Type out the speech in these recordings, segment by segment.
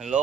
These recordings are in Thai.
ฮัลโหล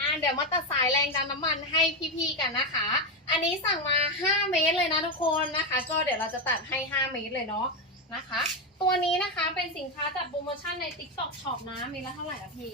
อ่าเดี๋ยวมาตัดสายแรงดันน้ำมันให้พี่ๆกันนะคะ อันนี้สั่งมา 5 เมตรเลยนะทุกคนนะคะ ก็เดี๋ยวเราจะตัดให้ 5 เมตรเลยเนาะนะคะ ตัวนี้นะคะเป็นสินค้าจัดโปรโมชั่นใน TikTok Shop นะเมตรละเท่าไหร่อะพี่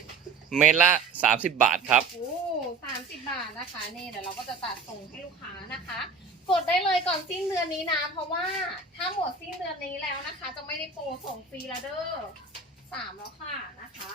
เมตรละ 30 บาทครับ โอ้สามสิบบาทนะคะนี่เดี๋ยวเราก็จะตัดส่งให้ลูกค้านะคะ กดได้เลยก่อนสิ้นเดือนนี้นะ เพราะว่าถ้าหมดสิ้นเดือนนี้แล้วนะคะ จะไม่ได้โปรส่งฟรีแล้วเด้อสามแล้วค่ะนะคะ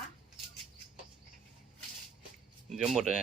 เดี๋ยวหมดเลย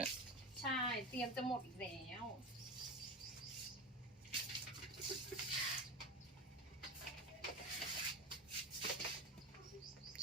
ใช่ เตรียมจะหมดอีกแล้ว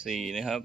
สี่นะครับ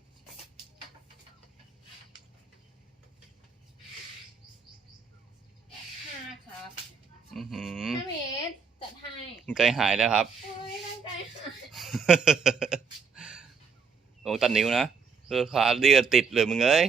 ห้าครับอือหือห้าเมตรจัดให้ไกลหายแล้วครับ โอ้ยตั้งใจหายลงตัดนิ้วนะเออขาเลือดติดเลยมึงเอ้ย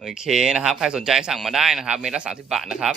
โอเคนะครับ ใครสนใจสั่งมาได้นะครับ เมตรละ30บาทนะครับ